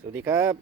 สวัสดีครับ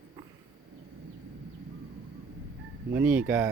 เมื้อนี้ก็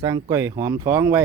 สร้างกล้วยหอมท้องไว้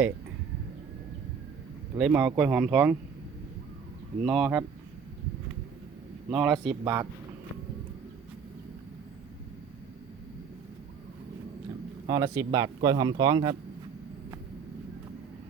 เลยมาเอากล้วยหอมท้อง นอครับ นอละสิบบาทนอละสิบบาทกล้วยหอมท้องครับ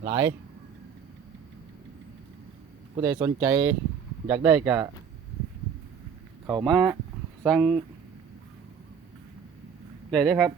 หลาย ผู้ใดสนใจอยากได้ก็ เขามาสั่งได้เลยครับ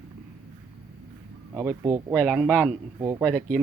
เอาไปปลูกไว้หลังบ้าน ปลูกไว้จะกิน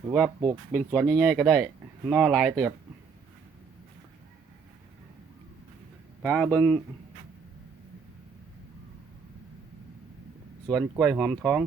หรือว่าปลูกเป็นสวนง่ายๆก็ได้นอลายเติบพาเบิงสวนกล้วยหอมท้อง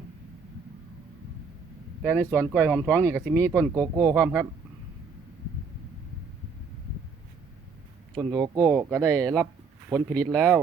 แต่ในสวนกล้วยหอมท้องนี่ก็สิมีต้นโกโก้ความครับ ต้นโกโก้ก็ได้รับผลผลิตแล้ว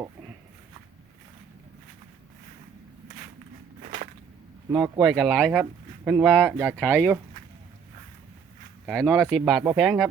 นอกกล้วยกันหลายครับ เพิ่นว่าอยากขายอยู่ ขายนอละสิบบาทบ่แพงครับ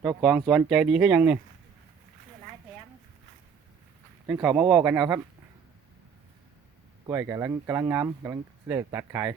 เจ้าของสวนใจดีขึ้นยังเนี่ยคือหลายแถมจังเขามาว่ากันเอาครับ กล้วยกำลังกำลังงามกำลังเลิกตัดขาย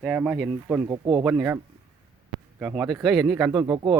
แต่มาเห็นต้นโกโก้เพิ่นนี่ครับก็หัวจะเคยเห็นนี่กันต้นโกโก้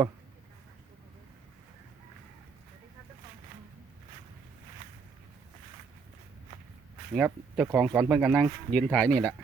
นี่ครับเจ้าของสอนเพิ่นกันนั่งยืนถ่ายนี่แหละ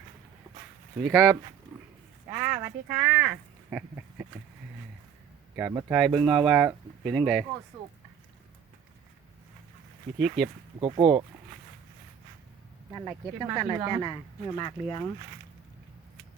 สวัสดีครับจ้าสวัสดีค่ะการมาถ่ายเบิ่งหน่อยว่าเป็นยังไงโกสุกวิธีเก็บโกโก้นั่นแหละเก็บเก็บตั้งหมากแต่ละเหลืองจ้าน่ะเมื่อหมากเหลือง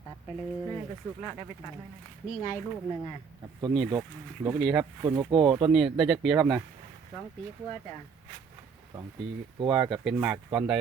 ตัดไปเลนี่ยก็สุกแล้วได้ไปตัดด้วยนะนี่ไงลูกหนึ่งอะครับต้นนี้ดกดกดีครับต้นโกโก้ต้นนี้ได้จักปีแล้วครับนะสองปีกว่าจ้ะสองปีก็ว่ากับเป็นหมากตอนใด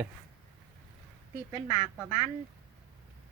ที่เป็นหมากประมาณ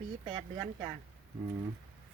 ปีแปดเดือนจ้ะอืม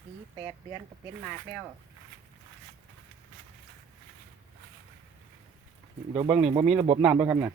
ปีแปดเดือนก็เป็นหมากแล้วเดี๋ยวเบิ่งนี่บ่มีระบบน้ำด้วยครับน่ะ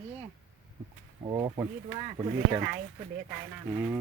นี่โอ้ผลนี่ด้วยผลคุณดีเดจังตายคุณเดตายน้อืม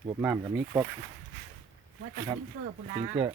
ระบบน้ำกับมีก๊อกำว่าจะครับพิงเกอร์คุณลาฟิงเกอร์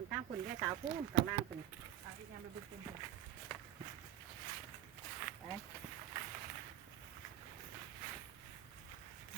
นทางคุณแค่สาวพูนกับนางคุณ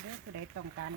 เด้อคุณใดต้องการ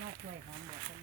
นอกกล้วยหอมหมดเลย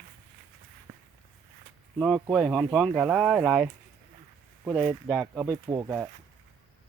นอกล้วยหอมท้องก็หลายหลายผู้ใดอยากเอาไปปลูกก็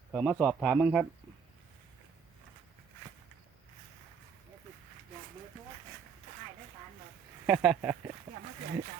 เขามาสอบถามมั้งครับบอกเบอร์โทรให้ได้การหมดเสียมาเสียจ้ะ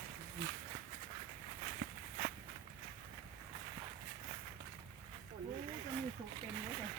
โอ้ยจะมีสุกเต็มเลยจ้ะ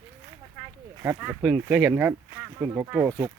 อู้มาทายดิ ครับก็เพิ่งเคยเห็นครับข้างต้นโกโก้สุก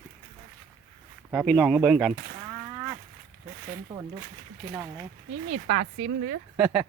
พาพี่น้องก็เบิ่งกันปาดสุกเต็มต้นดูพี่น้องเลยนี่มีดปาดซิมหรือ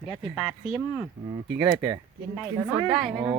เดี๋ยวสิปาดซิมอืมกินก็ได้แต่กินได้กินแล้วสดเนาะได้ไหมโอ้นะ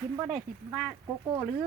กินบ่ได้สิว่าโกโก้หรือ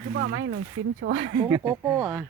คือบอกไม่หนูซิมโชว์ผงโกโก้อะ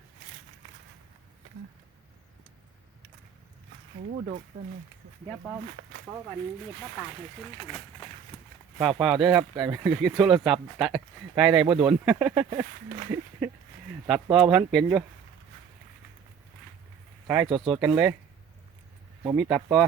โอ้ดกตัวนี้สุกเดี๋ยวพอพอวันมีดมาปาดให้ซิมก่อน ฝ้าวฝ้าวๆเด้อครับไอ้โทรศัพท์ตะตายได้บ่โดนตัดต่อพันเปลี่ยนอยู่ถ่ายสดๆกันเลยบ่มีตัดต่อ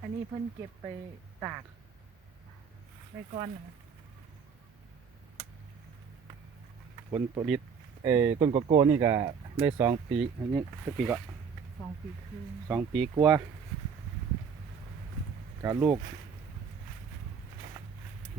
อันนี้เพิ่นเก็บไปตากไปก้อนนะผลผลิตเอ้ต้นโกโก้นี่ก็ได้สองปีนี่สักปีก็สองปีครึ่งสองปีกว่ากับลูก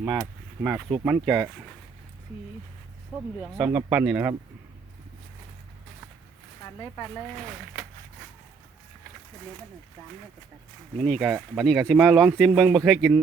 มากมากสุกมันจะสีส้มเหลืองซ้ำกำปั้นนี่นะครับปัดเลยปัดเลยคนนี้มันหนึ่งสามเนี่ยก็ตัดมันนี่ก็บัดนี้ก็สิมาลองซิมเบิ่งบ่เคยกิน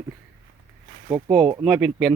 โกโก้หน่วยเป็นด้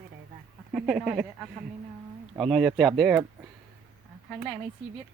วยใดบ้างเอาคำน้อยๆเลยเอาคำน้อยๆเอาหน่วยแซ่บๆเด้อครับๆอะครั้งแรกในชีวิต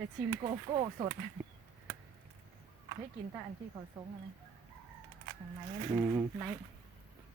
จะชิมโกโก้สดให้กินแต่อันที่เขาซงอะนะข้างในมันอืมไหน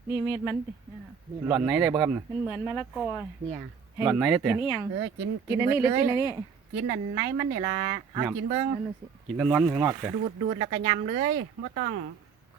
นี่เม็ดมันดินะคะหล่อนไหนได้บ่ครับน่ะ มันเหมือนมะละกอเนี่ยให้หล่อนไหนได้แต่ กินอีหยังเออกินกินอันนี้หรือกินอันนี้กินอันไหนมันนี่ล่ะเอายำ กินเบิ้งนั่นดูสิกินแตะนวนข้างนอกแต่ดูดดูดแล้วก็ยำเลยไม่ต้อง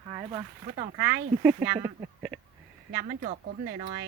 ขายป่ะไม่ต้องคายยำยยำมันจะออกขมหน่อย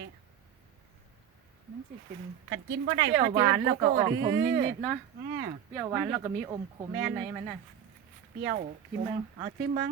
มันสิเป็นๆคันกินบ่ได้เปรี้ยวหวานแล้วก็ออกขมเด้นิดๆเนาะอืมเปรี้ยวหวานแล้วก็มีอมขมแม่อยู่นในมันน่ะ เปรี้ยวชิมเบิ่งเอาชิมเบิ่ง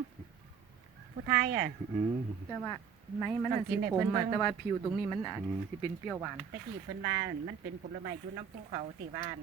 ผู้ไทยอะอืมแต่ว่า ไม้มันต้น่ะองกิสินให้ขเพิ่มนเบิ่อะง แต่ว่าผิวตรงนี้มันอาจอืม สิเป็นเปรี้ยวหวานตะกี้เพิ่นว่ามันเป็นผลไม้อยู่น้ำภูเขาที่บ้าน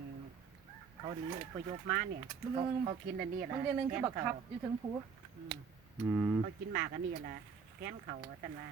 เขาหนีอพยพมาเนี่ยมึงเขาเขากินอันนี้แหละบางเดือนหนึงคือบักแทคับเขาอยู่ถึงภูอืมอืมเขากินหมากอันนี้แหละแทนเขาจันว่า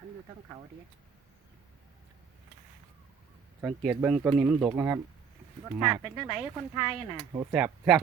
มันอยู่ทั้งเขาดิสังเกตเบื้องต้นนี้มันดกนะครับรสชาติเป็นจังไดคนไทยน่ะโหแซ่บแซ่บ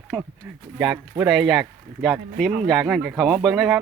อยากผู้ใดอยากอยากซิมอยากนั่นก็เข้ามาเบิ่งนะครับ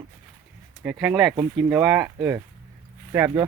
ก็ครั้งแรกผมกินก็ว่า เออแซ่บอยู่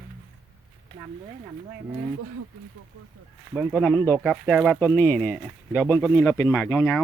นำเลยนำด้วยอืมือมกินโกโก้สดเบื้องต้นนั้นมันดกครับ แต่ว่าต้นนี้เนี่ยเดี๋ยวเบื้องต้นนี้เราเป็นหมากเงา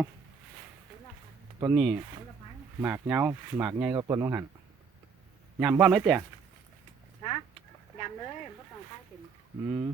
ๆต้นนี้หมากเงาหมากใหญ่ก็ต้นของหันยำพร้อมไหมเตี่ยนะยำเลยไม่ต้องใช้เป็นอืม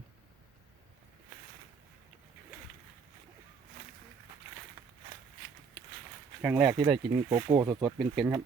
ครั้งแรกที่ได้กินโกโก้สดๆเป็นๆครับ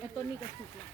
ไอ้ต้นนี้ก็สุกแล้วผู้หนาแ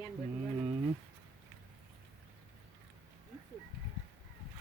ม่นเบิอืดเงินม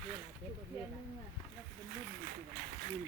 นี่แหละเก็บเบิดเงินน่ะแล้วก็เป็นรุ่นอยู่ที่ว่าอืม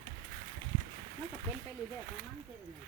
มันก็เป็นไปเรื่อยๆของมันคือนี่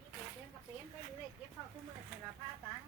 นี่แกเดินก็เป็นไปเรื่อยๆเก็บเข้าทุกมื้อเสร็จแล้วผ้าตัง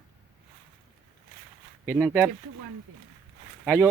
เป็นตั้งแต่เก็บทุกวันสิอายุ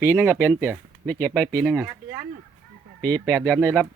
ปีหนึงก็เป็นเตี่ยได้เก็บไปปีหนึงอะแปดเดือนปีแปดเดือนได้รับ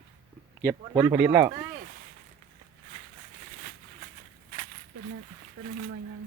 เก็บผลผลิตแล้วเยต้นนั้นต้นนั้นหน่วยงาน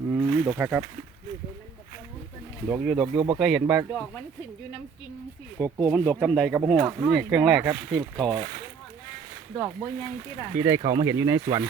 อืมดกครับครับนี่เดี๋ยวมันบ่พอดีตัวนี้ดกอยู่ดกอยู่บ่เคยเห็นบ้าดอกมันขึ้นอยู่น้ำกิ่งสิโกโก้มันดกจำใดกับบ่ฮู้นี่เครื่องแรกครับ ที่เขาเป็นห้องน้ำดอกบ่ใหญ่ติล่ะที่ได้เขามาเห็นอยู่ในสวน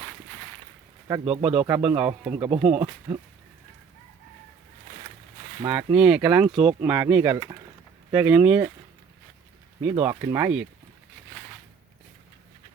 กักดกบ่ดกครับเบิ่งเอาผมกับบ่ฮู้หมากนี่กำลังสุกหมากนี่ก็แต่ก็ยังมีมีดอกขึ้นมาอีก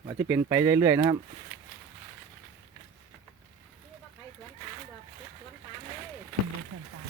ว่าที่เป็นไปเรื่อยๆนะครับ ส่วนตาม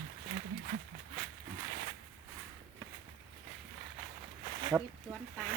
ครับ สวนตาม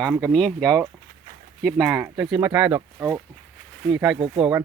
ตามกับมีเดี๋ยวคลิปหน้าจังสิมาทายดอก เอานี่ทายโกโก้กัน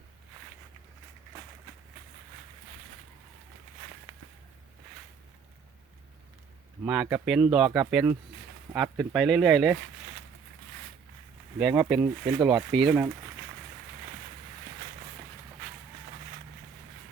หมากก็เป็นดอกก็เป็นอัดขึ้นไปเรื่อยๆเลยแดงว่าเป็นเป็นตลอดปีแล้วนะครับ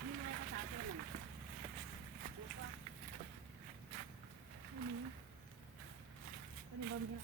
นี่เลยภาษาเพื่อนน่ะ ต้นนี้บ่มี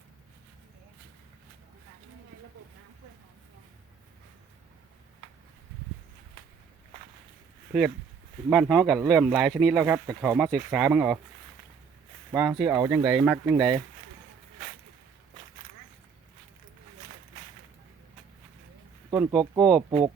พืชบ้านเขาก็เริ่มหลายชนิดแล้วครับก็เขามาศึกษาบ้างเอาว่าสิเอาจังใดมักจังใดต้นโกโก้ปลูก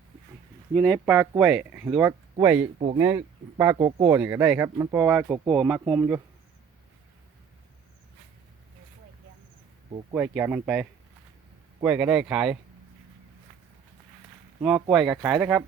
อยู่ในป่ากล้วย หรือว่ากล้วยปลูกในป่าโกโก้นี่ก็ได้ครับ มันเพราะว่าโกโก้มักโฮมอยู่ปลูกกล้วยแกมมันไป กล้วยก็ได้ขาย งอกล้วยก็ขายนะครับ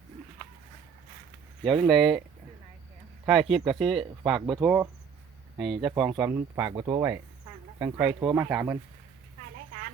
เดี๋ยวจังไดถ้าคลิปก็สิฝากเบอร์โทรให้เจ้าของสวนฝากเบอร์โทรไว้ฟังแล้วจังค่อยโทรมาถามเพิ่นถ่ายรายการ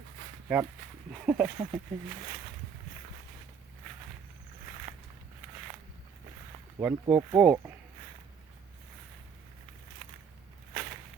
สวนโกโก้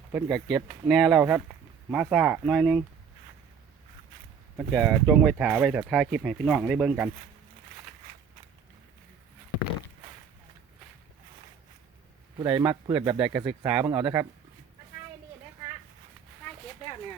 เพิ่นก็เก็บแน่แล้วครับ มาซ่าหน่อยหนึงเพิ่นจะจงไว้ถาไว้แต่ถ่ายคลิปให้พี่น้องได้เบิ่งกัน ผู้ใดมักพืชแบบใดก็ศึกษาบิ่งเอานะครับมาถ่นี่เลยค่ะถ่ายเก็บแล้วเนี่ย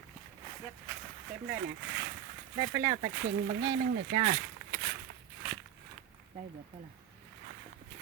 เก็บเต็มเลยเนี่ยได้ไปแล้วตะเข่งบางแง่นึงเนี่ยจ้าได้เบิดไปละ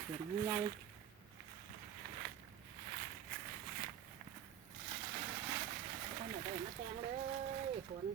เข่งใหญ่ก็หน่อยได้มาแตงเลยฝน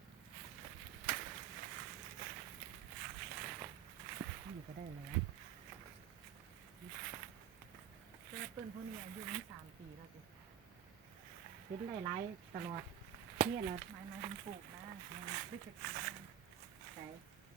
นี่ก็ได้แล้ว แต่ต้นพวกนี้อายุมันสามปีแล้วสิกินได้หลายตลอดเนี่ยนะไม้ไม้ถึงปลูกนะพฤศจิกาใส่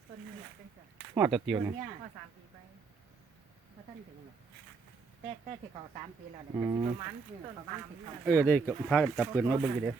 ต้นนี้เป็นจะฮอดแตะเตียวเนี่ยเนี่ยพอสามปีไปพระท่านถึงหรอกแต่แต่ที่เขาสามปีแล้วเนี่ยอืมประมาณอืมต้นประมาสาณมสิบเดือนเออได้กับพากันกับปืนมาเบิ่งอยู่เด้อ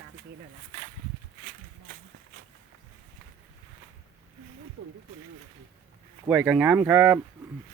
สามปีแล้วล่ะฝุ่นที่ฝุ่นนี่กล้วยก็งามครับ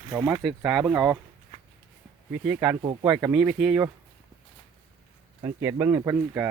เขามาศึกษาเบิ่งเอา วิธีการปลูกกล้วยก็มีวิธีอยู่ สังเกตเบื้องนี่เพิ่นก็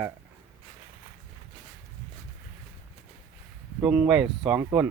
จงไว้สองต้น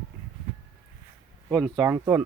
ต้นสองต้น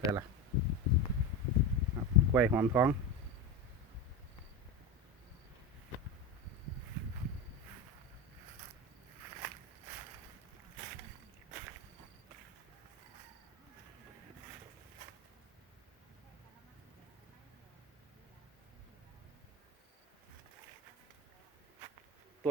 แต่ละกล้วยหอมท้อง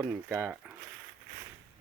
ต้นกะ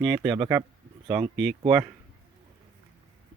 เงเติบแล้วครับสองปีกว่า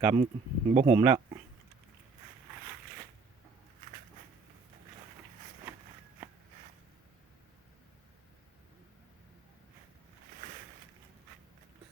กำบ่ห่มแล้ว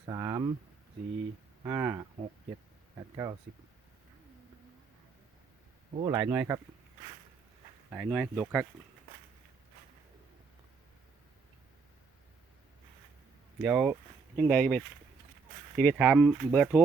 สามสี่ห้าหกเจ็ดแปดเก้าสิบโอ้ หลายหน่วยครับ หลายหน่วยดกครับ เดี๋ยวจังใดไปสิไปถามเบอร์โทร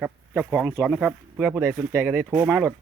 ครับเจ้าของสวนนะครับ เพื่อผู้ใดสนใจก็ได้โทรมาหลด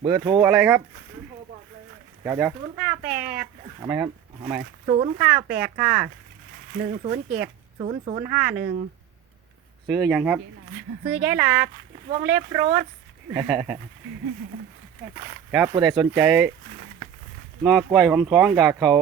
เบอร์โทรอะไรครับโทรบอกเลยเดี๋ยวเดี๋ยวศูนย์เก้าแปดเอาไหมครับเอาไหมศูนย์เก้าแปดค่ะหนึ่งศูนย์เจ็ดศูนย์ศูนย์ห้าหนึ่งซื้ออยังครับเจ๊หลานซื้อยายหลาดวงเล็บโรสครับผู้ใดสนใจนอกกล้วยหอมท้องกับเขา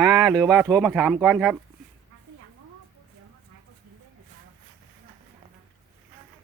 มาหรือว่าโทรมาถามก่อนครับ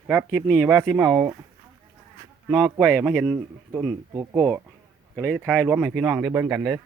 ครับคลิปนี้ว่าซิมเอานอกกล้วยมาเห็นต้นตูโก้ก็เลยทายรวมให้พี่น้องได้เบิ่งกันเลย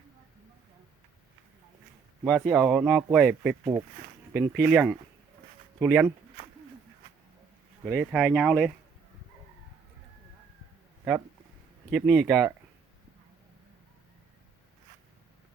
ว่าสิเอานอกกล้วยไปปลูกเป็นพี่เลี้ยงทุเรียนก็เลยทายยาเลย ครับคลิปนี้ก็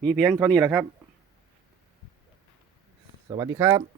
มีเพียงเท่านี้แหละครับ สวัสดีครับ